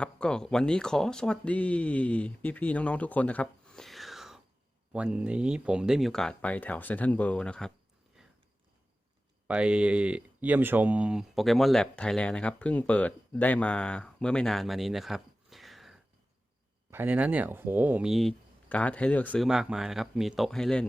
ครับก็วันนี้ขอสวัสดีพี่ๆน้องๆทุกคนนะครับ วันนี้ผมได้มีโอกาสไปแถวเซนทรัลเวิลด์นะครับ ไปเยี่ยมชมโปเกมอนแลบไทยแลนด์นะครับ เพิ่งเปิดได้มาเมื่อไม่นานมานี้นะครับ ภายในนั้นเนี่ยโหมีการ์ดให้เลือกซื้อมากมายนะครับ มีโต๊ะให้เล่น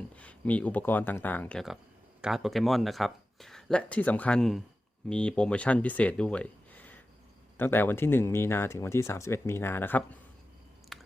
มีอุปกรณ์ต่างๆ เกี่ยวกับการ์ดโปเกมอนนะครับ และที่สำคัญมีโปรโมชั่นพิเศษด้วย ตั้งแต่วันที่ 1 มีนาถึงวันที่ 31 มีนานะครับ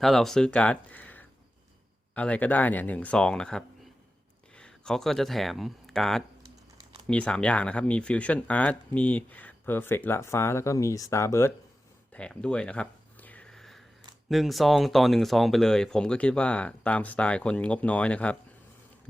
ถ้าเราซื้อการ์ดอะไรก็ได้เนี่ยหนึ่งซองนะครับเขาก็จะแถมการ์ดมี 3 อย่างนะครับ มี Fusion Art มี Perfect ละฟ้า แล้วก็มี Starburst แถมด้วยนะครับ1ซองต่อ1ซองไปเลย ผมก็คิดว่าตามสไตล์คนงบน้อยนะครับ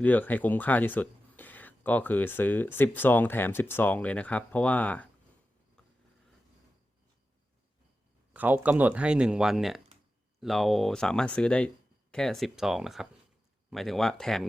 เลือกให้คุ้มค่าที่สุด ก็คือซื้อ 10 ซองแถม 10 ซองเลยนะครับ เพราะว่า เขากำหนดให้ 1 วันเนี่ย เราสามารถซื้อได้แค่ 10ซองนะครับ หมายถึงว่าแถม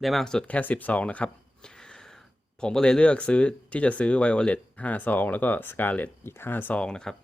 ได้มากสุดแค่ 10ซองนะครับ ผมก็เลยเลือกซื้อที่จะซื้อไวโอเลต5ซอง แล้วก็สกาเลตอีก 5 ซองนะครับ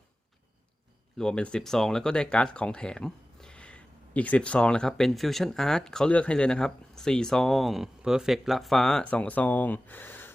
รวมเป็น 10 ซอง แล้วก็ได้การ์ดของแถมอีก 10 ซองนะครับ เป็น Fusion Art เขาเลือกให้เลยนะครับ 4 ซอง Perfect ละฟ้า 2 ซอง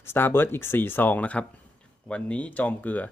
Starburst อีก 4 ซองนะครับ วันนี้จอมเกลือ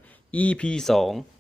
EP 2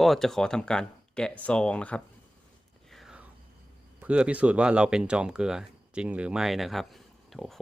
ก็จะขอทำการแกะซองนะครับ เพื่อพิสูจน์ว่าเราเป็นจอมเกลือจริงหรือไม่นะครับ โอ้โห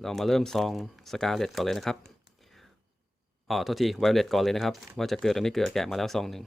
เรามาเริ่มซองสกาเลตก่อนเลยนะครับอ๋อโทษทีไวเลตก่อนเลยนะครับ ว่าจะเกลือหรือไม่เกลือแกะมาแล้วซองหนึ่ง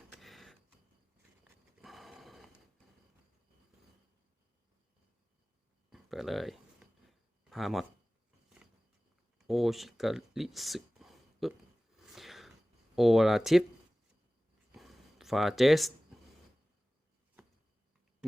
เปิดเลยพาหมด โอชิกาลิสึปึ๊บโอลาทิฟฟาเจส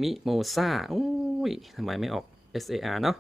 มิโมซาอุ้ยทำไมไม่ออก SAR เนาะ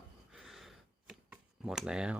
หมดแล้ว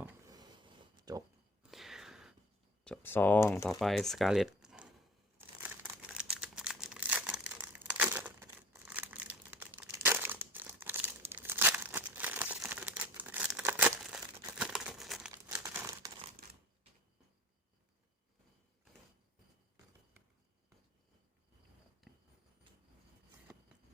จบ จบซอง ต่อไปสกาเลต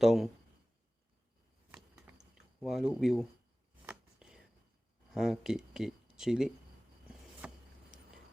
กูตงวาลุวิวฮากิกิชิลิ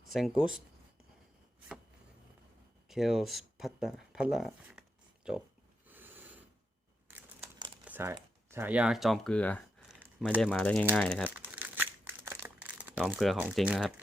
แซงกุสเคลสพัตตาพัลลาจบสายฉายาจอมเกลือไม่ได้มาได้ง่าย ๆ นะครับ จอมเกลือของจริงนะครับ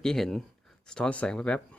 มื่อกี้เห็นสะท้อนแสงแวบๆ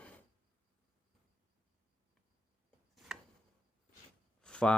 ฟา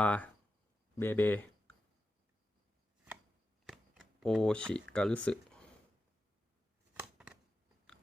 เบเบโอชิการุสึ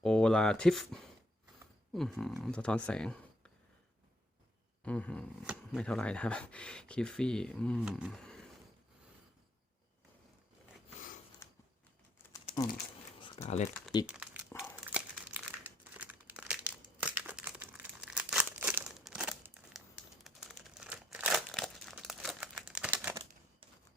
โอลาทิฟสะท้อนแสงไม่เท่าไหร่นะครับ คิฟฟี่สกาเลตอีก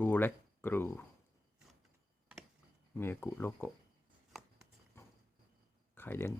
กูเล็กกรูเมกุโลโกไคเดน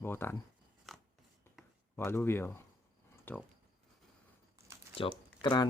โบตัน วาลูเวียลจบ จบกรัน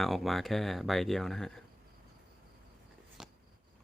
R ออกมาแค่ใบเดียวนะฮะ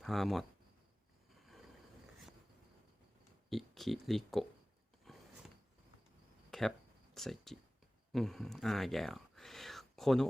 พาหมดอิคิริโกะแคปไซจิอืมอ่าแย่โคโน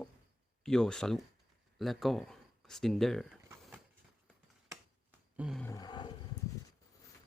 โยซารุและก็สตินเดอร์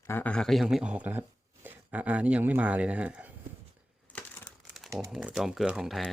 อาอาก็ยังไม่ออกนะครับอาอานี่ยังไม่มาเลยนะฮะ โอ้โห จอมเกลือของแท้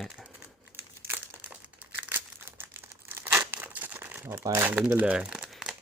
ต่อไปลุ้นกันเลย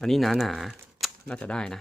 อันนี้หนาหนาน่าจะได้นะ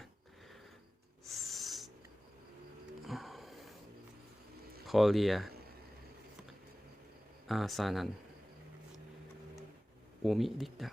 คอเรีย อาซานันอูมิดิกดา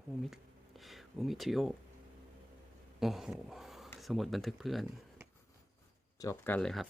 อูมิอูมิทิโอ โอ้โห สมุดบันทึกเพื่อน จบกันเลยครับ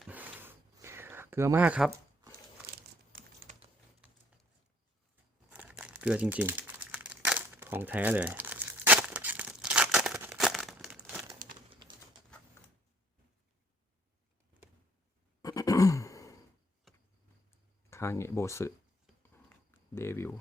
เกลือมากครับ เกลือจริงๆ ของแท้เลย คาเงะโบสึเดวิล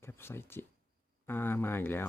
แคปไซจิอามาอีกแล้ว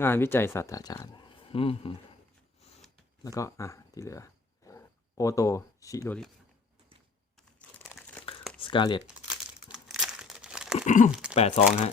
งานวิจัยศาสตราจารย์แล้วก็ อะ ที่เหลือ โอโต ชิโดริสกาเลต แปดสองฮะ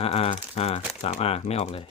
อ่าอ่าอ่าสามอ่าไม่ออกเลย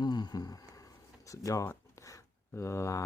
อืมสุดยอด ลา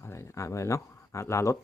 อะไรเนี่ยอ่านอะไรเนาะอ่าลารถ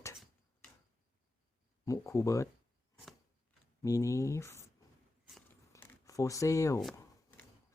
มุคูเบิร์ตมินิโฟเซล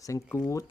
เซงกูด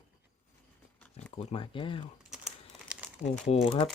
เซงกูดมาแก้ว โอ้โหครับ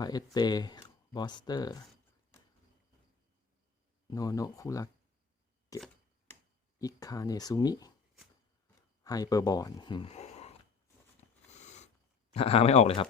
าเอเตบอสเตอร์ โนโนคุระเกะอิคาเนซุมิ ไฮเปอร์บอลหาไม่ออกเลยครับ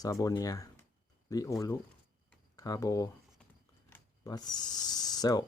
ซาโบเนีย ลิโอลุ คาร์โบวัสเซล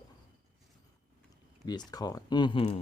บีสคอร์ดอือหือ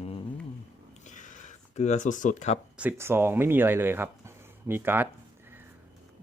เกลือสุดๆครับสิบซองไม่มีอะไรเลยครับ มีการ์ด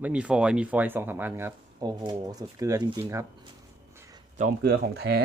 ไม่มีฟอยมีฟอยสองสามอันครับ โอ้โห สุดเกลือจริง ๆ ครับ จอมเกลือของแท้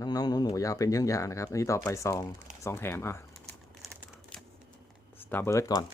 น้องๆหนูๆยาวเป็นเยี่ยงยานะครับ อันนี้ต่อไปซองซองแถมอะสตาร์เบิร์ดก่อน อื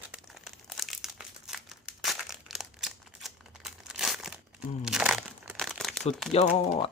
ม สุดยอด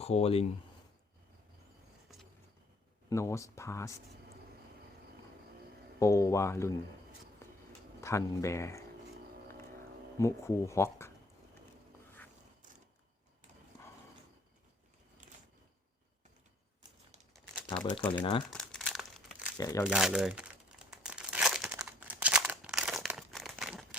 โคลิง โนสพาส โปวาลุน ทันแบร์มุคูฮอก ตาเบิร์ดก่อนเลยนะ แกะยาวๆเลย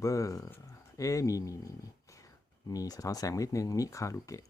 เบอร์เอ๊มีมีมีมีมีสะท้อนแสงนิดนึง มิคารุเกะ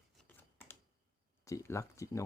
จิลักจิโน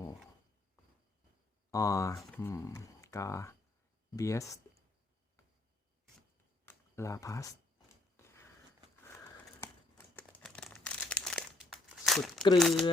อ่าอืมกาเบียสลาพัสสุดเกลือ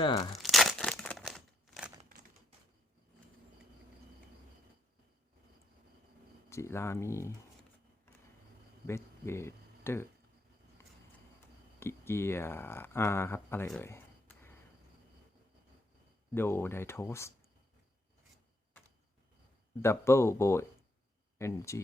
จิรามี เบสเบเตอร์ เกียอาครับ อะไรเอ่ยโดไดโทสดับเบิลโบยเอ็นจี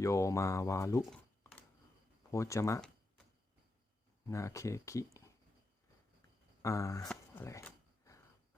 โยมาวาลุโพจมะ นาเคคิอาอะไร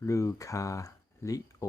ลูคาลิโอ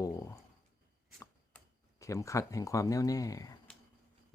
เข็มขัดแห่งความแน่วแน่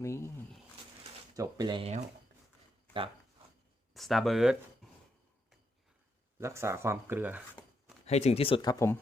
นี่ จบไปแล้วกับ Starbird รักษาความเกลือ ให้ถึงที่สุดครับผม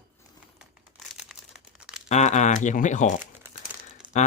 RR ยังไม่ออก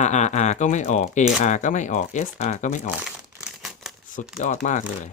RRR ก็ไม่ออก AR ก็ไม่ออก SR ก็ไม่ออก สุดยอดมากเลย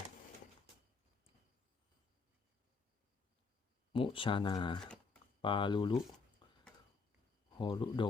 มุชานา ปาลูลุ โฮลุโด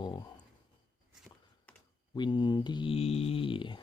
วินดี้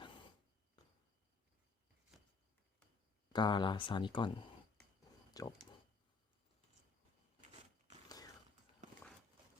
กาลาซานิกอน จบ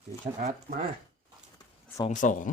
ฟิวชั่นอาร์ตมาสองสอง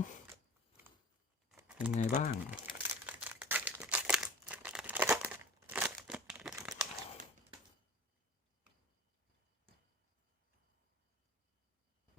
เป็นไงบ้าง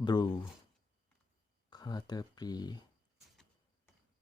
บลูคาเตอร์ปรี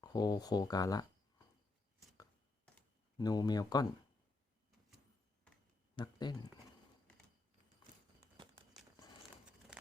โคโคกาละนูเมลกอน นักเต้น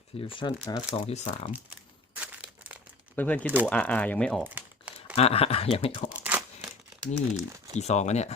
ฟิวชั่นอาร์ตซองที่สามเพื่อนๆคิดดู RR ยังไม่ออก RR ยังไม่ออก นี่กี่ซองแล้วเนี่ย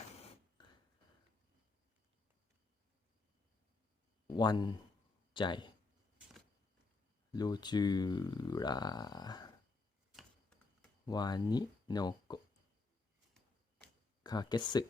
วันใจ ลูจูราวานิโนโกคาเกสึ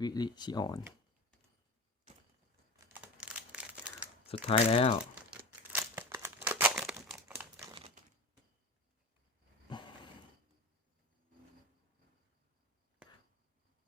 วิริชิออน สุดท้ายแล้ว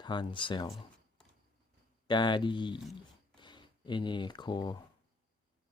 ทันเซลกาดี เอเนโค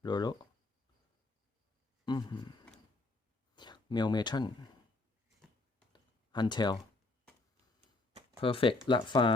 โรโรอืมเมลเมทันฮันเทลเพอร์เฟกละฟ้า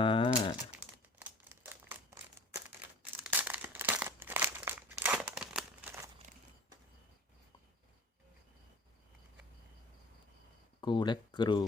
กูเล็กกรู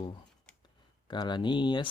กาลานีเอส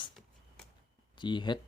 จีเฮด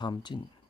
พัมจิน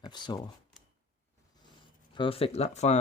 แอปโซเพอร์เฟกละฟ้า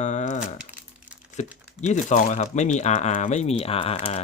สิบยี่สิบสองครับ ไม่มี RR ไม่มี RRR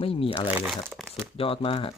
ไม่มีอะไรเลยครับ สุดยอดมาก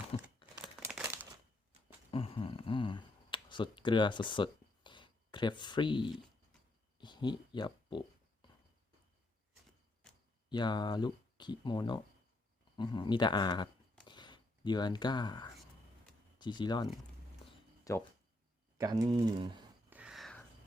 สุดเกลือสุดๆเครฟฟรีฮิยาปุยาลุคิโมโนะมีแต่อาครับเดือนก้าจิจิรอน จบกัน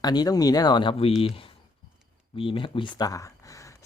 อันนี้ต้องมีแน่นอนครับ V V Max V Star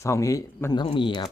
ซองนี้มันต้องมีครับ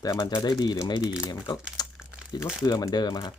แต่มันจะได้ดีหรือไม่ดีมันก็คิดว่าเกลือเหมือนเดิมครับ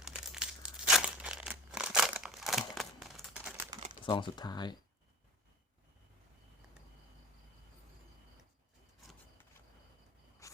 ซองสุดท้าย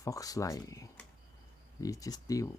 Foxlight Digestive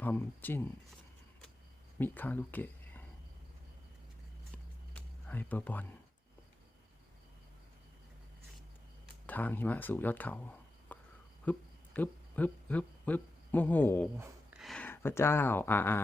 พัมจินมิคาลุเกะ ไฮเปอร์บอลทางหิมะสู่ยอดเขาฮึบฮึบฮึบฮึบฮึบโมโห พระเจ้าอาอา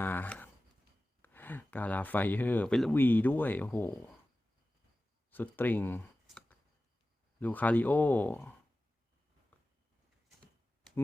กาลาไฟเฮอร์เป็นวีด้วย โอ้โห สุดตริง ลูคาริโอ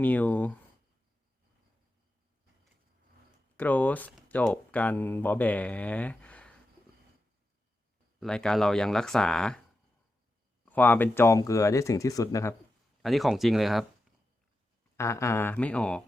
มิวโกรสจบกันบอแบ รายการเรายังรักษา ความเป็นจอมเกลือได้ถึงที่สุดนะครับ อันนี้ของจริงเลยครับ RR ไม่ออก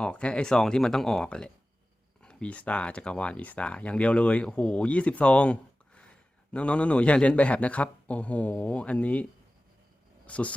ออกแค่ไอซองที่มันต้องออกแหละ V Star จักรวาล V Star อย่างเดียวเลย โอ้โหยี่สิบซอง น้องๆหนูๆอย่าเรียนแบบนะครับ โอ้โห อันนี้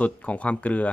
สุดๆ ของความเกลือ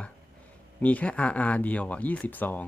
มีแค่ RR เดียวอะ20ซอง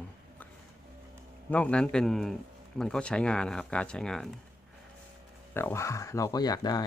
นอกนั้นเป็นมันก็ใช้งานนะครับ การใช้งาน แต่ว่าเราก็อยากได้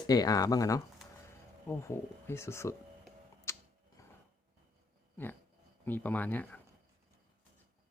SAR บ้างอะเนาะ โอ้โหให้สุดๆ เนี่ย มีประมาณเนี้ย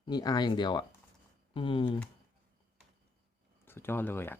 นี่ R อย่างเดียวอะอืม สุดยอดเลยอะ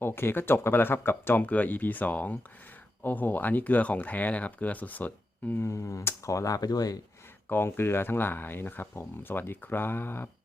โอเคก็จบกันไปแล้วครับ กับจอมเกลือ EP สองโอ้โห อันนี้เกลือของแท้เลยครับ เกลือสดๆ อืม ขอลาไปด้วยกองเกลือทั้งหลายนะครับผม สวัสดีครับ